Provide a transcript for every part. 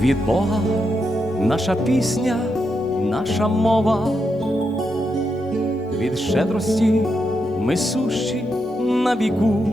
від Бога наша пісня, наша мова, від щедрості ми сущі на віку,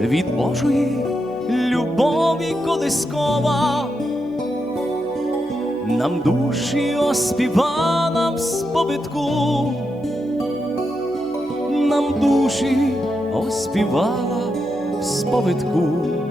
від Божої любові колискова, нам душі оспівала в сповідку, нам душі оспівала в сповідку.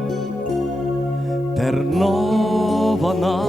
Тернована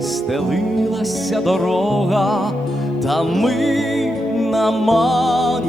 стелилася дорога, та ми на манівці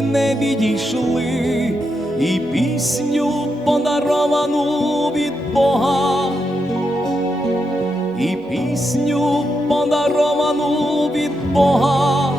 не відійшли, і пісню подаровану від Бога, і пісню подаровану від Бога.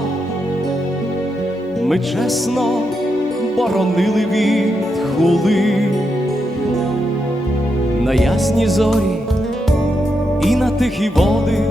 Ми чесно боронили від хули на ясні зорі і на тихі води.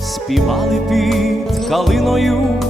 Співали під калиною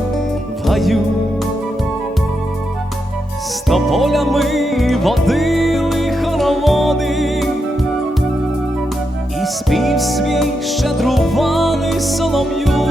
в гаю, тополями водили хороводи, і спів свій щедрували солом'ю,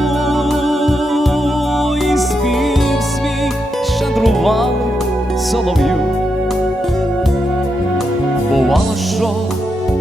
і спів свій щедрували солов'ю. Бувало, що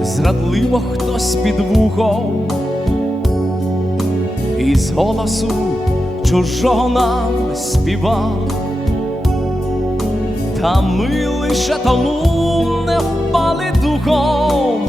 зрадливо хтось під вухом, і з голосу чужого нам співав, та ми лише тому не впали духом,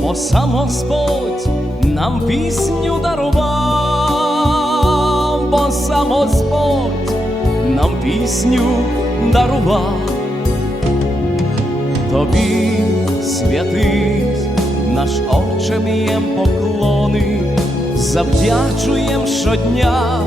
бо сам Господь нам пісню дарував, бо сам Господь нам пісню дарував тобі святий, наш Отче б'єм поклони, завдячуєм щодня,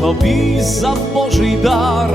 тобі за Божий дар,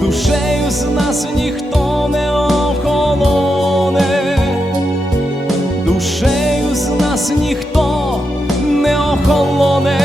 душею з нас ніхто не охолоне, душею з нас ніхто не охолоне,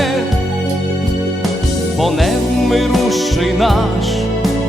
бо не вмирущий наш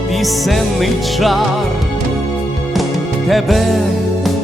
пісенний чар тебе,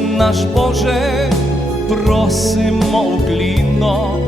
наш Боже, просимо уклінно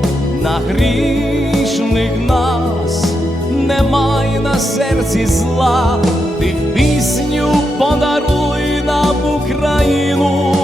на грішних нас, немає на серці зла, ти в пісню подаруй нам Україну,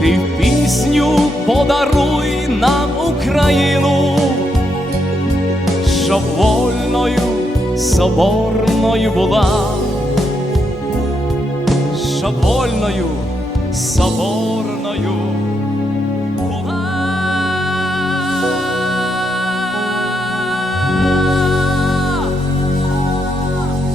ти в пісню подаруй нам Україну, щоб вольною, соборною була щоб вольною, соборною була.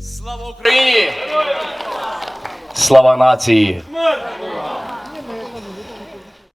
Слава Україні! Слава нації!